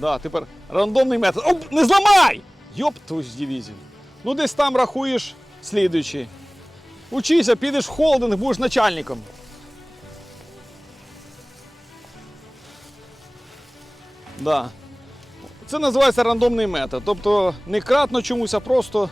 Да, тепер рандомний метод. Оп, не зламай! Йоп, твою дивізію. Ну десь там рахуєш слідуючий. Учися, підеш в холдинг, будеш начальником. Да. Це називається рандомний метод. Тобто не кратно чомусь, а просто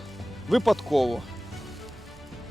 випадково.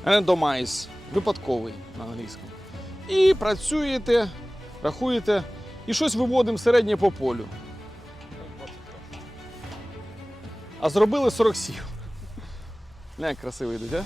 Randomize. Випадковий на англійському. І працюєте, рахуєте, і щось виводимо середнє по полю. А зробили 47. Не, як красиво йдуть, а?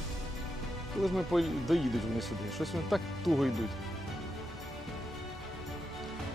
Коли ж ми доїдуть вони сюди? Щось вони так туго йдуть.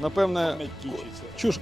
Напевне, чуж,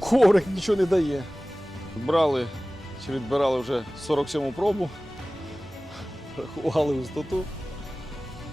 коврик нічого не дає. Брали чи відбирали вже 47 пробу, рахували висоту.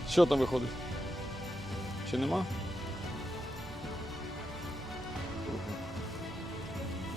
Що там виходить? Чи нема?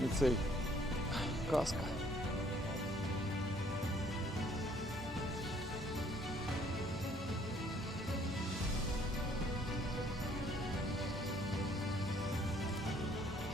І цей каска.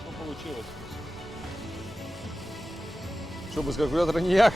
Що вийшло? Що без калькулятора ніяк.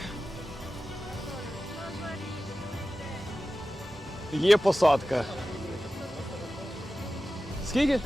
Є посадка. Скільки?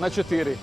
На 4.